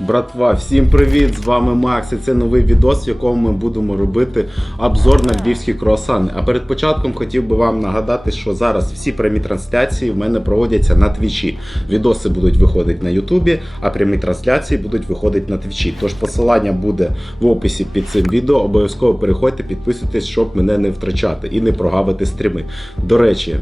Братва, всім привіт! З вами Макс і це новий відос, в якому ми будемо робити обзор на львівські круасани. А перед початком хотів би вам нагадати, що зараз всі прямі трансляції в мене проводяться на твічі. Відоси будуть виходити на Ютубі, а прямі трансляції будуть виходити на твічі. Тож посилання буде в описі під цим відео. Обов'язково переходьте, підписуйтесь, щоб мене не втрачати і не прогавити стріми. До речі,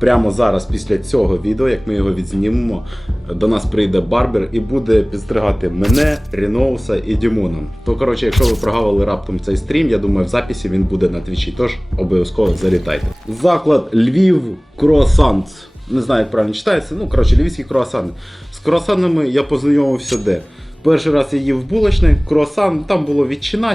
прямо зараз, після цього відео, як ми його відзнімемо, до нас прийде Барбер і буде підстригати мене, Ріноуса і Дімуном. То коротше, якщо ви прогавили раптом цей стрім, я думаю, в записі він буде на твічі. Тож обов'язково залітайте. Заклад Львів Круасант. Не знаю, як правильно читається. Ну, коротше, львівські круасани. З круасанами я познайомився де. Перший раз я їв булочний круасан, там було ветчина,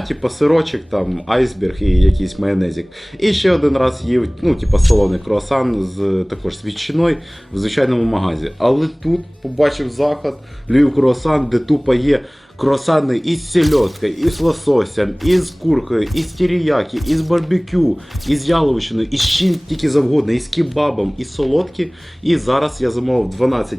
типу сирочок, там айсберг і якийсь майонезик. І ще один раз їв, ну, типу солоний круасан з також з ветчиною в звичайному магазі. Але тут побачив заклад Львів круасан, де тупо є круасани із сельодкою, із лососем, із куркою, із тіріякі, із барбекю, із яловичиною, із чим тільки завгодно, із кебабом, із солодкі. І зараз я замовив 12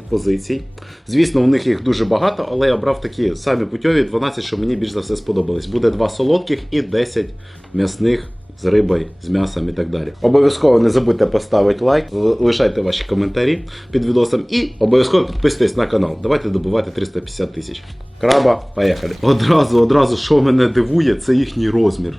позицій. Звісно, у них їх дуже багато, але я брав такі самі путьові 12, що мені більш за все сподобались. Буде 2 солодких і 10 м'ясних. З рибою, з м'ясом і так далі. Обов'язково не забудьте поставити лайк, лишайте ваші коментарі під відосом і обов'язково підписуйтесь на канал. Давайте добувати 350 тисяч. Краба, поїхали. Одразу, одразу, що мене дивує, це їхній розмір.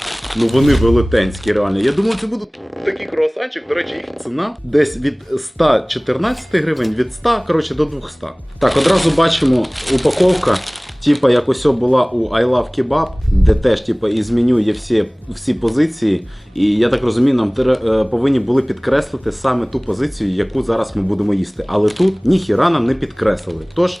Ну вони велетенські, реально. Я думав, це буде такий круасанчик. До речі, їх ціна десь від 114 гривень, від 100, коротше, до 200. Так, одразу бачимо упаковка. Типа, як ось була у I Love Kebab, де теж типа із меню є всі, всі позиції. І я так розумію, нам е, повинні були підкреслити саме ту позицію, яку зараз ми будемо їсти. Але тут ніхіра нам не підкреслили. Тож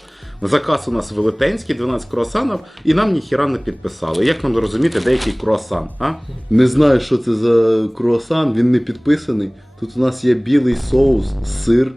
заказ у нас велетенський, 12 круасанів, і нам ніхіра не підписали. Як нам зрозуміти, деякий круасан? А? Не знаю, що це за круасан, він не підписаний. Тут у нас є білий соус, сир,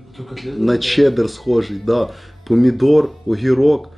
на чеддер схожий, да. помідор, огірок,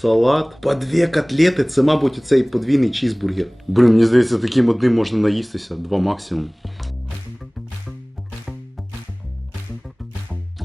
салат. По дві котлети, це, мабуть, цей подвійний чізбургер. Блін, мені здається, таким одним можна наїстися, два максимум.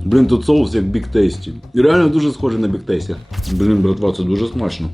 Блін, тут соус як Tasty. І реально дуже схожий на Tasty. Блін, братва, це дуже смачно.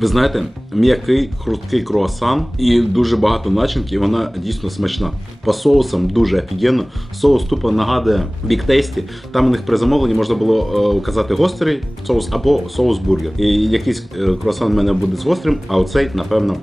Ви знаєте, м'який, хрусткий круасан і дуже багато начинки, і вона дійсно смачна. По соусам дуже офігенно. Соус тупо нагадує Tasty. Там у них при замовленні можна було е, указати гострий соус або соус бургер. І якийсь е, круасан в мене буде з гострим, а оцей, напевно,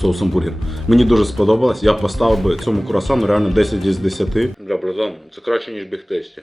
соусом бургер. Мені дуже сподобалось. Я поставив би цьому круасану реально 10 із 10. Бля, братан, це краще, ніж бігтесті.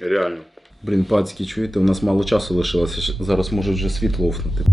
Реально. Блін, пацьки, чуєте, у нас мало часу лишилося. Зараз може вже світло офнути.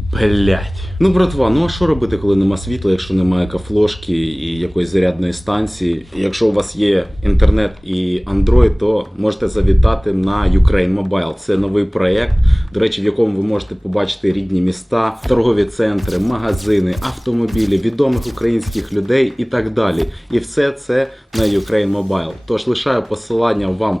Блять. Ну, братва, ну а що робити, коли нема світла, якщо немає кафлошки і якоїсь зарядної станції? Якщо у вас є інтернет і Android, то можете завітати на Ukraine Mobile. Це новий проект, до речі, в якому ви можете побачити рідні міста, торгові центри, магазини, автомобілі, відомих українських людей і так далі. І все це на Ukraine Mobile. Тож лишаю посилання вам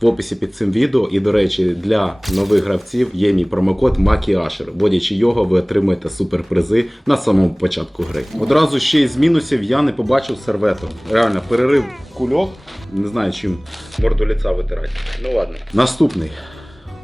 в описі під цим відео. І, до речі, для нових гравців є мій промокод MakiAsher. Вводячи його, ви отримаєте суперпризи на самому початку гри. Одразу ще із мінусів я не побачив сервету. Реально, перерив кульок. Не знаю, чим морду ліца витирати. Ну ладно. Наступний.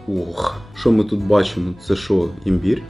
Ух, що ми тут бачимо? Це що, імбір?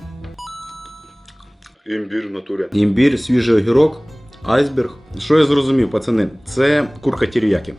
Імбір в натурі. Імбір, свіжий огірок, айсберг. Що я зрозумів, пацани? Це курка тіріякі.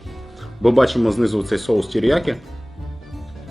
Бо бачимо знизу цей соус тіріякі.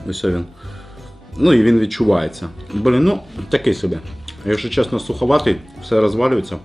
Ось він. Ну і він відчувається. Блін, ну такий собі. Якщо чесно, суховатий, все розвалюється.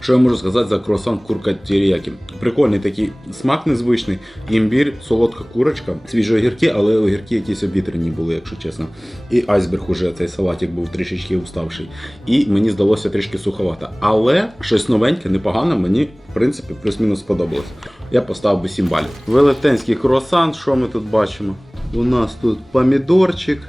Що я можу сказати за круасан курка тіріякі? Прикольний такий смак незвичний, імбір, солодка курочка, свіжі огірки, але огірки якісь обітряні були, якщо чесно. І айсберг уже цей салатик був трішечки уставший. І мені здалося трішки суховато. Але щось новеньке, непогане, мені в принципі плюс-мінус сподобалось. Я поставив би 7 балів. Велетенський круасан, що ми тут бачимо? У нас тут помідорчик,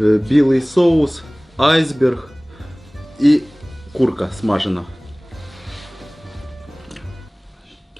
білий соус, айсберг і курка смажена.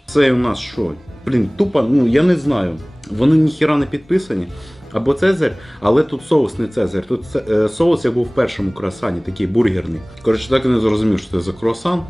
Це у нас що? Блін, тупо, ну я не знаю. Вони ніхіра не підписані. Або Цезарь, але тут соус не Цезарь. Тут е, соус як був в першому круасані, такий бургерний. Коротше, так і не зрозумів, що це за круасан,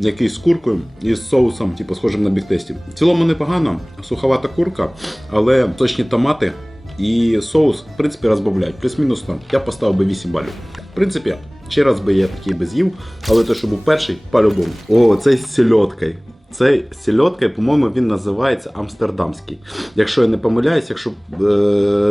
який з куркою і з соусом, типу, схожим на бігтесті. В цілому непогано, суховата курка, але точні томати І соус, в принципі, розбавляють. Плюс-мінус там. Я поставив би 8 балів. В принципі, ще раз би я такий би з'їв, але той, що був перший, по-любому. О, цей з сельодкою. Цей з сельодкою, по-моєму, він називається Амстердамський. Якщо я не помиляюсь, якщо е,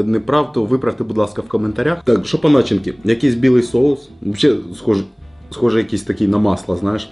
не прав, то виправте, будь ласка, в коментарях. Так, що по начинки? Якийсь білий соус. Взагалі, схоже, схоже якийсь такий на масло, знаєш.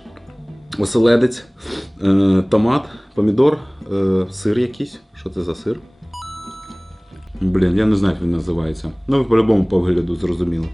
Оселедець, е, томат, помідор, е, сир якийсь. Що це за сир? Блін, я не знаю, як він називається. Ну, по-любому по вигляду зрозуміло.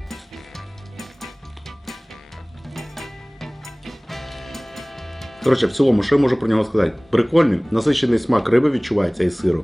Коротше, в цілому, що я можу про нього сказати? Прикольний, насичений смак риби відчувається і сиру.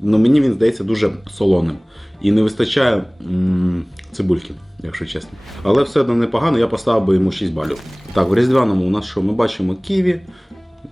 Ну мені він здається дуже солоним. І не вистачає м- цибульки, якщо чесно. Але все одно непогано, я поставив би йому 6 балів. Так, в різдвяному у нас що? Ми бачимо ківі,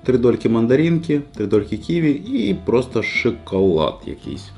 три дольки мандаринки, три дольки ківі і просто шоколад якийсь.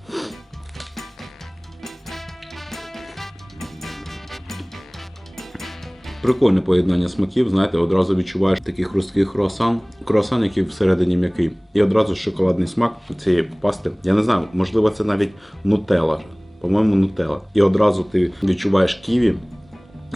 Прикольне поєднання смаків, знаєте, одразу відчуваєш такий хрусткий круасан, круасан, який всередині м'який. І одразу шоколадний смак цієї пасти. Я не знаю, можливо, це навіть нутелла. По-моєму, нутелла. І одразу ти відчуваєш ківі,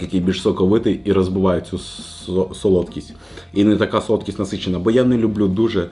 який більш соковитий і розбиває цю солодкість. І не така солодкість насичена, бо я не люблю дуже,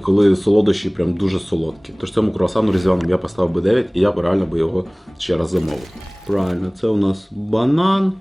коли солодощі прям дуже солодкі. Тож цьому круасану різдвяному я поставив би 9 і я б реально би його ще раз замовив. Правильно, це у нас банан.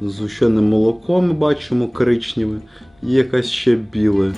З згущеним молоком ми бачимо коричневе, і якась ще біле.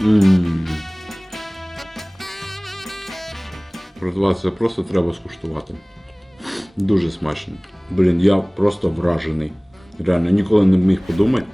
Ммм. Це просто треба скуштувати. Дуже смачно. Блін, я просто вражений. Реально, ніколи не міг подумати,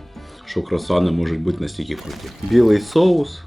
що красани можуть бути настільки круті. Білий соус,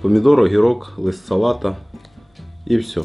помідор, огірок, лист салата і все.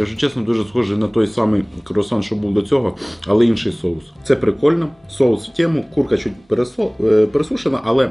Якщо чесно, дуже схожий на той самий круасан, що був до цього, але інший соус. Це прикольно. Соус в тему, курка чуть е, пересушена, але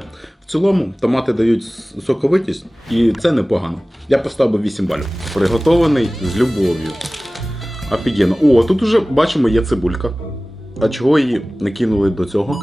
в цілому томати дають соковитість і це непогано. Я поставив би 8 балів. Приготований з любов'ю. Офігенно. О, тут уже бачимо є цибулька. А чого її не кинули до цього?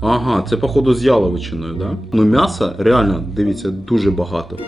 Ага, це походу з яловичиною, да? Ну м'яса реально, дивіться, дуже багато.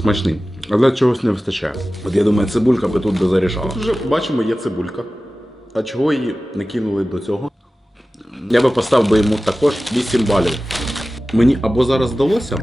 Смачний. Але чогось не вистачає. От я думаю, цибулька би тут би зарішала. Тут вже бачимо, є цибулька. А чого її не кинули до цього? Я би поставив би йому також 8 балів. Мені або зараз вдалося,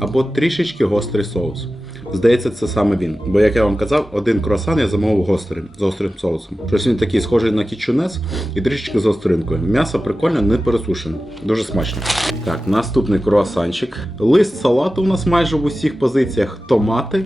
або трішечки гострий соус. Здається, це саме він. Бо, як я вам казав, один круасан я замовив гострий, з гострим соусом. Щось він такий схожий на кічунес і трішечки з остринкою. М'ясо прикольне, не пересушене. Дуже смачно. Так, наступний круасанчик. Лист салату у нас майже в усіх позиціях томати.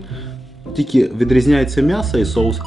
Тільки відрізняється м'ясо і соус.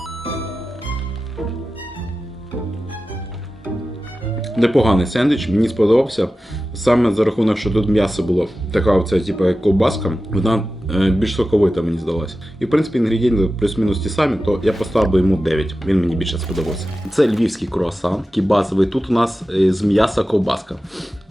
Непоганий сендвіч, мені сподобався. Саме за рахунок, що тут м'ясо було така оця, типу, як ковбаска, вона е, більш соковита, мені здалася. І в принципі інгредієнти плюс-мінус ті самі, то я поставив би йому 9. Він мені більше сподобався. Це львівський круасан, базовий. Тут у нас е, з м'яса ковбаска.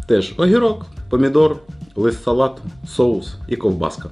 Теж огірок, помідор, лист салату, соус і ковбаска.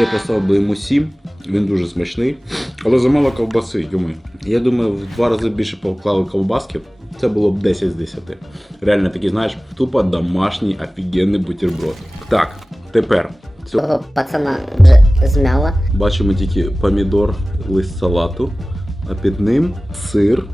Я поставив би йому 7, він дуже смачний. Але замало ковбаси, йому. Я думаю, в два рази більше поклали ковбаски. Це було б 10 з 10. Реально такий, знаєш, тупо домашній офігенний бутерброд. Так, тепер цю Того пацана вже змяла. бачимо тільки помідор, лист салату, а під ним сир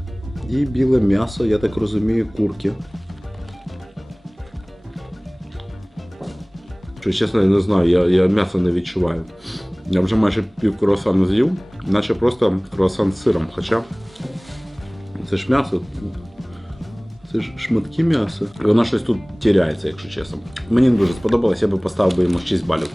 і біле м'ясо, я так розумію, курки. Що чесно, я не знаю, я, я м'ясо не відчуваю. Я вже майже пів круасану з'їв, наче просто круасан з сиром. Хоча це ж м'ясо. Це ж шматки м'яса. І воно щось тут тіряється, якщо чесно. Мені не дуже сподобалось, я би поставив йому 6 балів.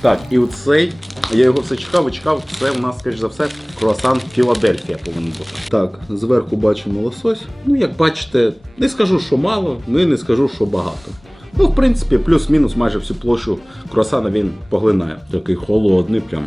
Так, і оцей, я його все чекав і чекав, це у нас, скоріш за все, круасан Філадельфія повинен бути. Так, зверху бачимо лосось. Ну, як бачите, не скажу, що мало, ну і не скажу, що багато. Ну, в принципі, плюс-мінус майже всю площу круасана він поглинає. Такий холодний прям.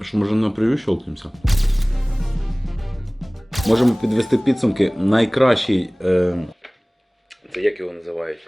Що, може на прев'ю щелкнемося? Можемо підвести підсумки. Найкращий е, Це як його називають?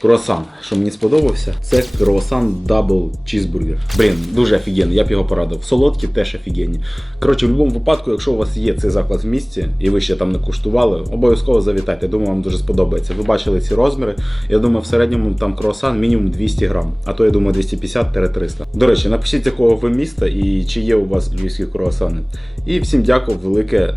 Круасан, що мені сподобався, це круасан дабл чізбургер. Блін, дуже офігенний, я б його порадив. Солодкі теж офігенні. Коротше, в будь-якому випадку, якщо у вас є цей заклад в місті і ви ще там не куштували, обов'язково завітайте. Думаю, вам дуже сподобається. Ви бачили ці розміри. Я думаю, в середньому там круасан мінімум 200 грам, а то я думаю 250-300. До речі, напишіть, якого ви міста і чи є у вас львівські круасани. І всім дякую велике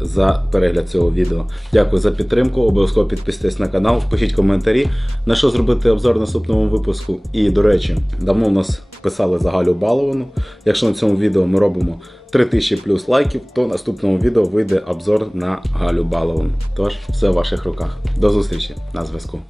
за перегляд цього відео. Дякую за підтримку. Обов'язково підписуйтесь на канал, пишіть коментарі, на що зробити обзор наступному випуску. І до речі, давно в нас писали за Галю Баловану. Якщо на цьому відео ми робимо 3000 плюс лайків, то наступному відео вийде обзор на Галю Баловану. Тож все в ваших руках. До зустрічі на зв'язку.